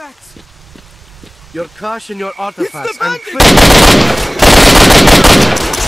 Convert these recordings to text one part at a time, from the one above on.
artifacts! Your cash and your artifacts. the and bandit!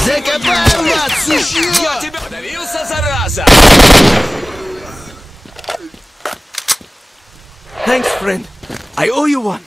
Закопаем вас еще! Я тебя подавился, зараза! Thanks, friend. I owe you one.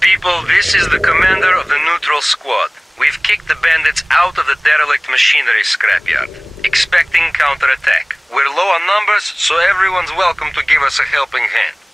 People, this is the commander of the neutral squad. We've kicked the bandits out of the derelict machinery scrapyard, expecting counterattack. We're low on numbers, so everyone's welcome to give us a helping hand.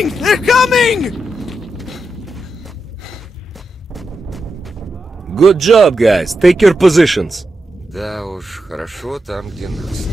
Coming! They're coming! Good job, guys. Take your positions. Да уж, хорошо там, где нас.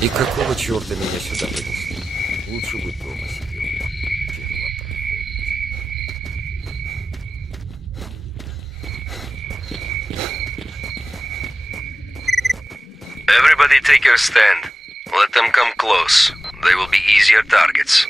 И какого черта меня сюда принесли? Лучше бы дома сидел. Дело проходит. Everybody take your stand. Let them come close. They will be easier targets.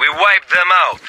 We wiped them out.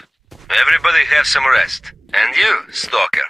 Everybody have some rest. And you, Stalker,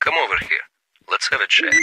come over here. Let's have a chat.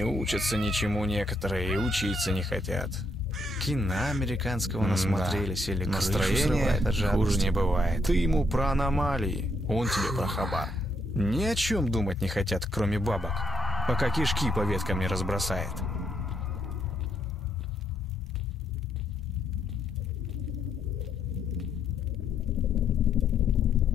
Не учатся ничему некоторые и учиться не хотят. Кино американского насмотрелись или настроение хуже не бывает. Ты ему про аномалии, он тебе про хабар. Ни о чем думать не хотят, кроме бабок, пока кишки по веткам не разбросает.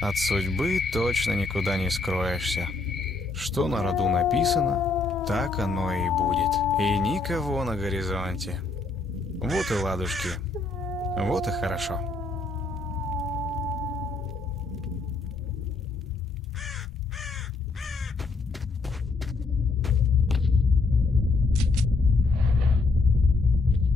От судьбы точно никуда не скроешься. Что на роду написано, так оно и будет. И никого на горизонте. Вот и ладушки. Вот и хорошо.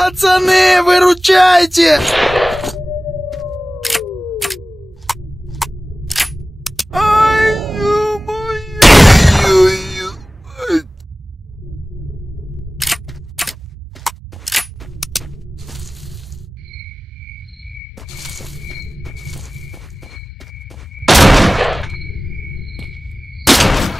Пацаны, выручайте!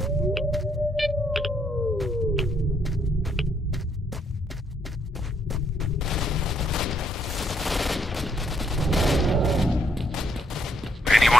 Anyone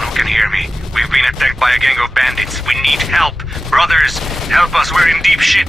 who can hear me, we've been attacked by a gang of bandits. We need help. Brothers, help us. We're in deep shit.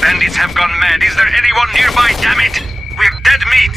Bandits have gone mad. Is there anyone nearby? Damn it! We're dead meat!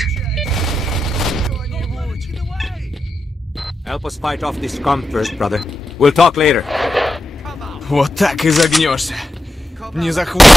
Help us fight off this scum first, brother. We'll talk later. Вот так и загнешься. Не захватишь.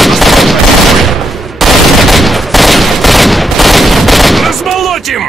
Размолотим!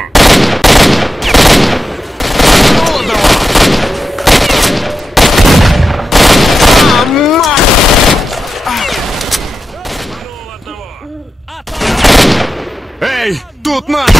Эй, тут наш!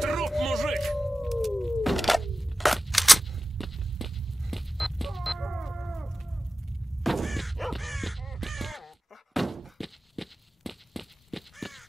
Труп, мужик!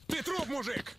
Ты труп, мужик!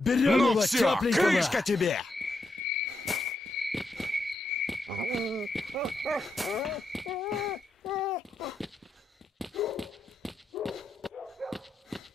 Берем Ну его, все, крышка тебе!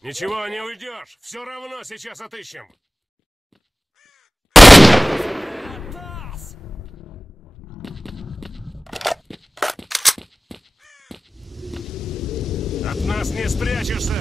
Ничего, не уйдешь. Все равно сейчас отыщем. От нас не спрячешься.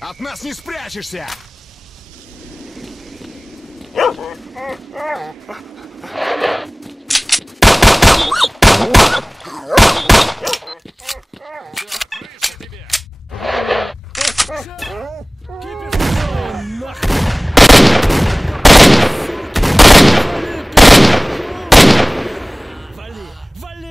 От нас не спрячешься!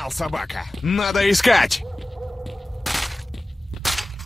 Слинял собака! Надо искать!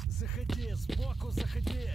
Заходи, сбоку заходи!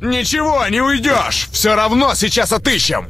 Ничего, не уйдешь! Все равно сейчас отыщем!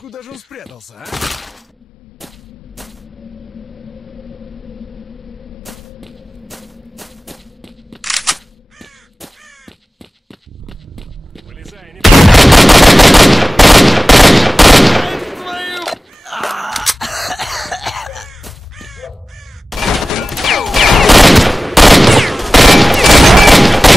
Куда же он спрятался, а?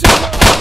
Marcelo!